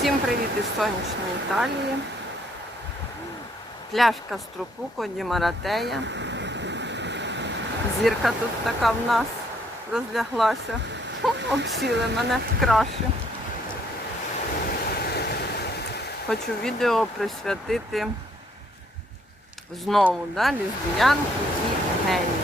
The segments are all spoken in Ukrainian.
Всім привіт із сонячної Італії. Пляшка Стропуко Ді Маратея. Зірка тут така в нас розляглася. Обсіли мене в краші. Хочу відео присвятити знову да, лесбіянки і геї.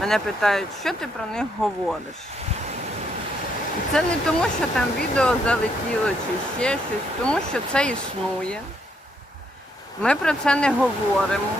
Мене питають, що ти про них говориш? Це не тому, що там відео залетіло чи ще щось, тому що це існує. Ми про це не говоримо.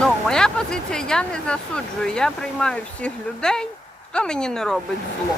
Ну, моя позиція, я не засуджую, я приймаю всіх людей, хто мені не робить зло.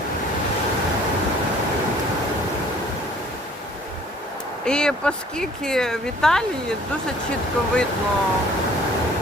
І оскільки в Італії дуже чітко видно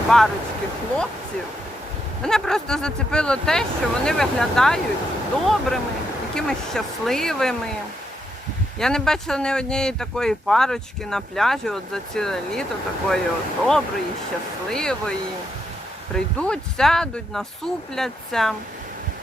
парочки хлопців, мене просто зацепило те, що вони виглядають добрими, якимись щасливими. Я не бачила ні однієї такої парочки на пляжі от за ціле літо, такої от доброї, щасливої. Прийдуть, сядуть, насупляться.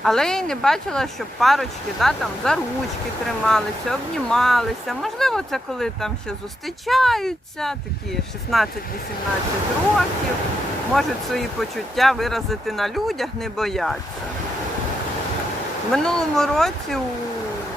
Але я й не бачила, щоб парочки да, там за ручки трималися, обнімалися. Можливо, це коли там ще зустрічаються, такі 16-18 років, можуть свої почуття виразити на людях, не бояться. Минулому році у,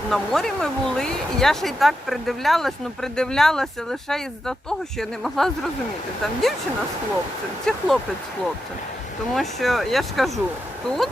на морі ми були, і я ще й так придивлялась, ну придивлялася лише із-за того, що я не могла зрозуміти, там дівчина з хлопцем чи хлопець з хлопцем. Тому що я ж кажу, тут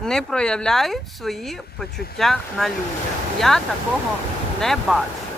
не проявляють свої почуття на людях. Я такого не бачу.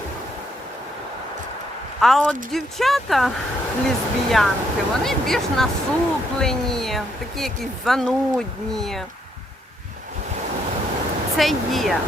А от дівчата лесбіянки, вони більш насуплені, такі якісь занудні. Це є.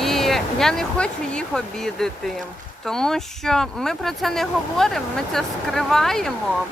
І я не хочу їх обідати, тому що ми про це не говоримо, ми це скриваємо.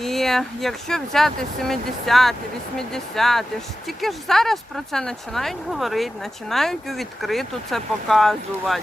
І якщо взяти 70-ті, 80-ті, ж тільки ж зараз про це починають говорити, починають у відкриту це показувати.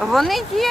Вони є,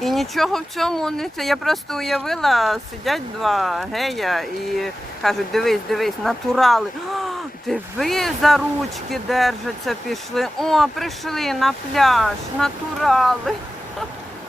і нічого в цьому не це. Я просто уявила, сидять два гея і кажуть, дивись, дивись, натурали. О, диви за ручки держаться, пішли. О, прийшли на пляж, натурали.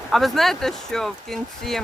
А ви знаєте, що в кінці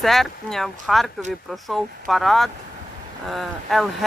серпня в Харкові пройшов парад ЛГ,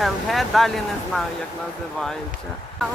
ЛГ, далі не знаю, як називається.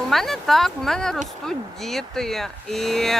У мене так, у мене ростуть діти. І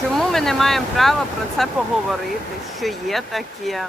чому ми не маємо права про це поговорити, що є таке?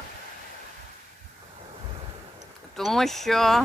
Тому що е,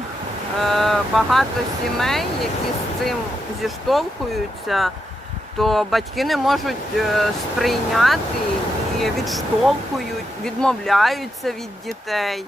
багато сімей, які з цим зіштовхуються, то батьки не можуть е, сприйняти і відштовхують, відмовляються від дітей,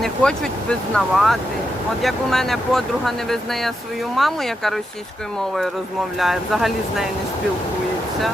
не хочуть визнавати. От як у мене подруга не визнає свою маму, яка російською мовою розмовляє, взагалі з нею не спілкується.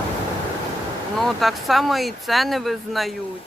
Ну так само і це не визнають.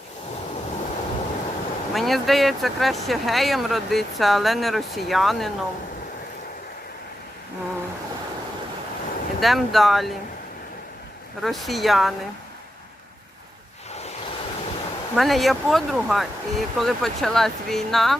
Мені здається, краще геєм родиться, але не росіянином. М. Ідемо далі. Росіяни. У мене є подруга, і коли почалась війна,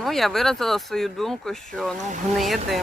ну, я виразила свою думку, що ну, гниди.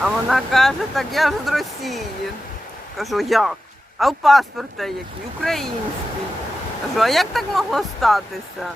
А вона каже, так я ж з Росії. Кажу, як? А в паспорта який? Український. Кажу, а як так могло статися?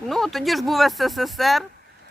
Ну, тоді ж був СССР,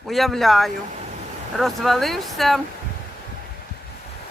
уявляю. Розвалився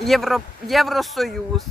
Євро... Євросоюз.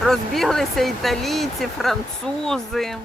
Розбіглися італійці, французи.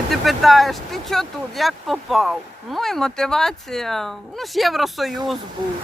І ти питаєш, ти що тут, як попав? Ну і мотивація, ну ж Євросоюз був.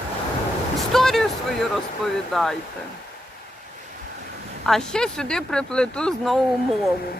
Історію свою розповідайте. А ще сюди приплету знову мову.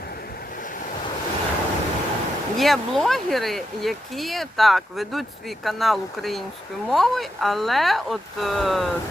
Є блогери, які так ведуть свій канал українською мовою, але от е,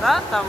да, там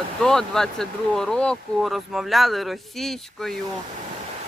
е, до 22-го року розмовляли російською.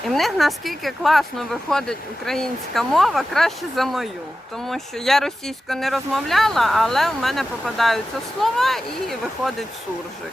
І в них наскільки класно виходить українська мова краще за мою. Тому що я російською не розмовляла, але в мене попадаються слова і виходить суржик.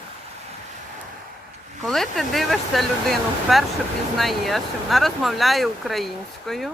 Коли ти дивишся людину, вперше пізнаєш, вона розмовляє українською,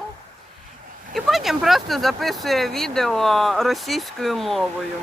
і потім просто записує відео російською мовою.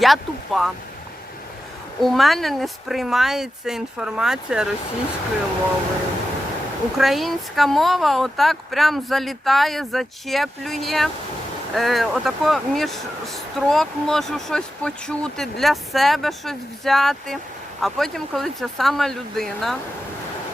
Я тупа. У мене не сприймається інформація російською мовою. Українська мова отак прям залітає, зачеплює. Е, отако між строк можу щось почути, для себе щось взяти. А потім, коли ця сама людина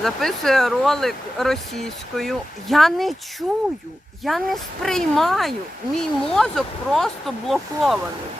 записує ролик російською, я не чую, я не сприймаю. Мій мозок просто блокований.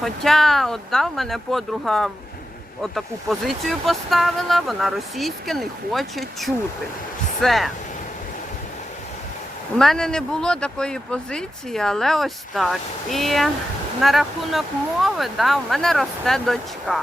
Хоча от да, в мене подруга отаку позицію поставила, вона російське не хоче чути. Все. У мене не було такої позиції, але ось так. І на рахунок мови, да, у мене росте дочка,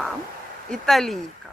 італійка.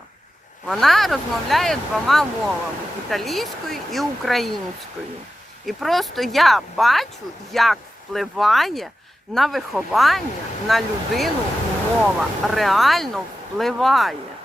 Вона розмовляє двома мовами італійською і українською. І просто я бачу, як впливає на виховання, на людину мова. Реально впливає.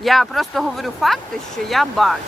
Я просто говорю факти, що я бачу.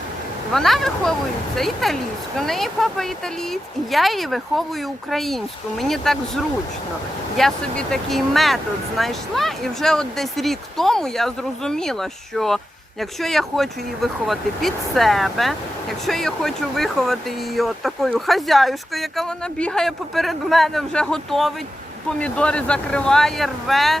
Вона виховується італійською, в неї папа італієць, і я її виховую українською. Мені так зручно. Я собі такий метод знайшла, і вже от десь рік тому я зрозуміла, що якщо я хочу її виховати під себе, якщо я хочу виховати її от такою хазяюшкою, яка вона бігає поперед мене, вже готовить, помідори закриває, рве,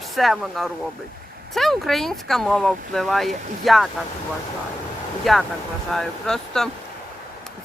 все вона робить. Це українська мова впливає. Я так вважаю. Я так вважаю. Просто,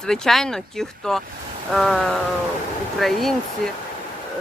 звичайно, ті, хто е, українці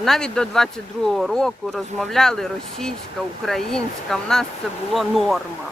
навіть до 22-го року розмовляли російська, українська, в нас це було норма.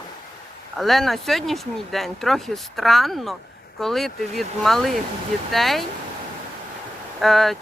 Але на сьогоднішній день трохи странно, коли ти від малих дітей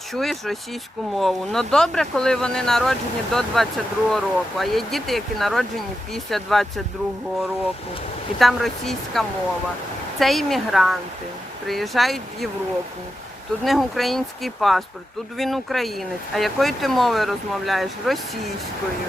чуєш російську мову. Ну добре, коли вони народжені до 22 року, а є діти, які народжені після 22 року, і там російська мова. Це іммігранти, приїжджають в Європу. Тут них український паспорт, тут він українець. А якою ти мовою розмовляєш? Російською.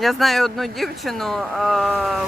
Я знаю одну дівчину, е,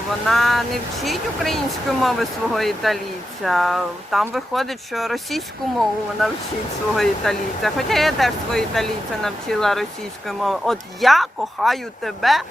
вона не вчить української мови свого італійця. Там виходить, що російську мову вона вчить свого італійця. Хоча я теж свого італійця навчила російської мови. От я кохаю тебе,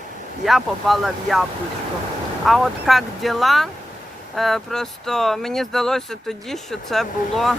я попала в яблучко. А от як діла, е, просто мені здалося тоді, що це було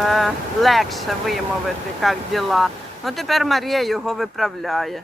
е, легше вимовити, як діла. Ну тепер Марія його виправляє.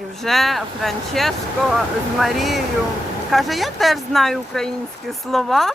І вже Франческо з Марією каже, я теж знаю українські слова.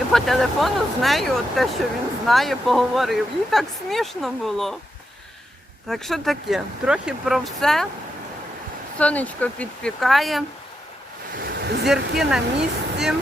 І по телефону з нею те, що він знає, поговорив. Їй так смішно було. Так що таке, трохи про все. Сонечко підпікає, зірки на місці.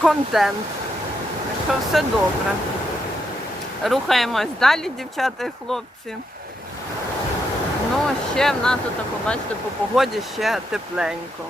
Контент. Так що все добре. Рухаємось далі, дівчата і хлопці. Ну, ще в нас тут, бачите, по погоді ще тепленько.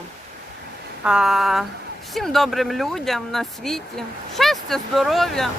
А всім добрим людям на світі щастя, здоров'я,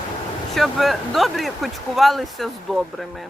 щоб добрі кучкувалися з добрими.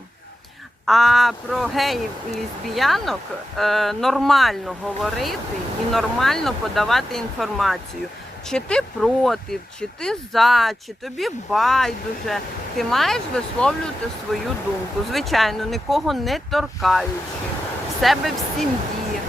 А про геїв і лесбіянок е, нормально говорити і нормально подавати інформацію. Чи ти проти, чи ти за, чи тобі байдуже, ти маєш висловлювати свою думку. Звичайно, нікого не торкаючи, в себе в сім'ї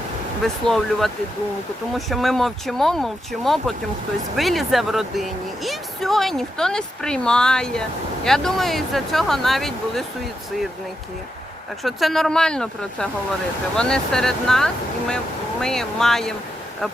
висловлювати думку, тому що ми мовчимо, мовчимо, потім хтось вилізе в родині і все, і ніхто не сприймає. Я думаю, із-за цього навіть були суїцидники. Так що це нормально про це говорити. Вони серед нас, і ми, ми маємо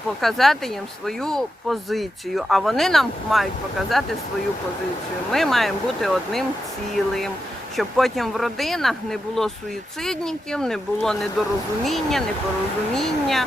показати їм свою позицію, а вони нам мають показати свою позицію. Ми маємо бути одним цілим, щоб потім в родинах не було суїцидників, не було недорозуміння, непорозуміння.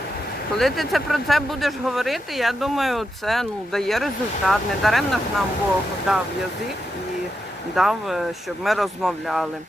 Коли ти це про це будеш говорити, я думаю, це ну, дає результат. Не даремно ж нам Бог дав язик і дав, е, щоб ми розмовляли.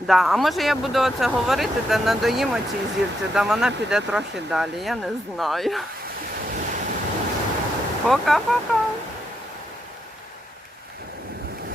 Да, а може я буду оце говорити та надоїмо цій зірці, да вона піде трохи далі, я не знаю. Пока-пока.